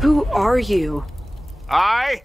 Who are you? I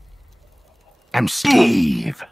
am Steve.